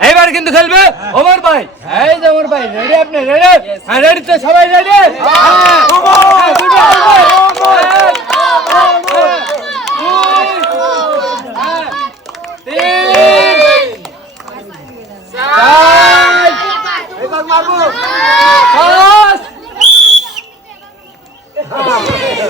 এবার কিন্তু খেলবে ওমর ভাই এই যে ওমর ভাই রেডি আপনি রেডি হ্যাঁ রেডি তো সবাই রেডি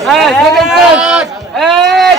হ্যাঁ সেকেন্ড এক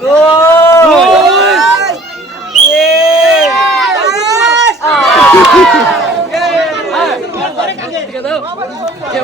দুই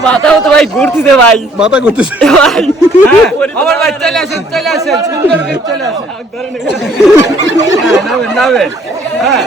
মাথাও তো ভাই ঘুরতেছে ভাই। মাথা করতেছে ভাই। আমার ভাই চলে আসেন চলে আসেন সুন্দর করে চলে আসেন। নামেন হ্যাঁ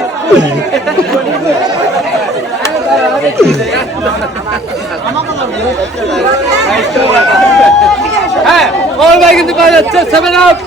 হ্যাঁ আমার ভাই কিন্তু পাওয়া যাচ্ছে সেভেন আপ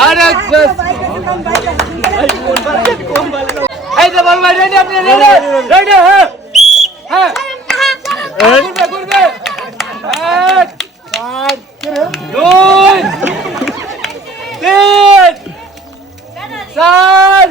আর এক এই যে বল ভাই রেডি আপনি রেডি রেডি হ্যাঁ ঘুরবে ঘুরবে এক দুই তিন চার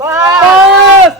পাঁচ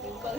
বড় ভাই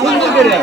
সুন্দর করে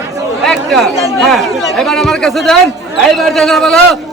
একটা হ্যাঁ এবার আমার কাছে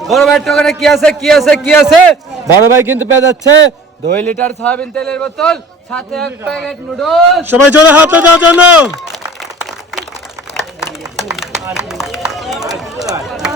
বলো ভাই কি আছে কি আছে কি আছে বড় ভাই কিন্তু পেয়ে যাচ্ছে। দুই লিটার সয়াবিন তেলের বোতল সাথে এক প্যাকেট নুডলস। সবাই জোরে হাত দেওয়ার জন্য।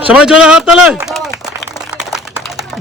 সবাই জোরে হাত তোলেন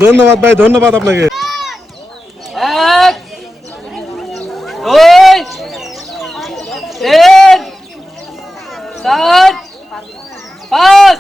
ধন্যবাদ ভাই ধন্যবাদ আপনাকে। এক দুই তিন চার পাঁচ।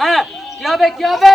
হ্যাঁ কি হবে কি হবে?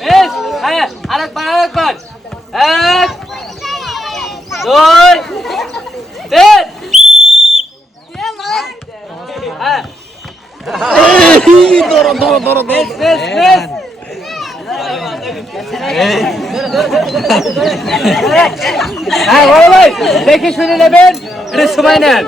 বেশ হ্যাঁ আরেকবার আরেকবার। এক, দুই, তিন। হ্যাঁ। হ্যাঁ দেখে শুনে নেবেন। একটু সময় নেন।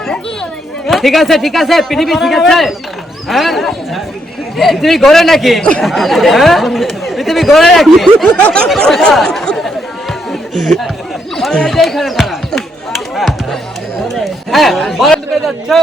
ঠিক আছে ঠিক আছে, পৃথিবী ঠিক আছে? হ্যাঁ? পৃথিবী ঘরে নাকি? হ্যাঁ? পৃথিবী গড়ে নাকি? বড় ভাই, এইখানে দাঁড়ান। হ্যাঁ বড় পেয়ে যাচ্ছে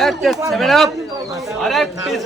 একটা সেভেন আপ আর এক পিস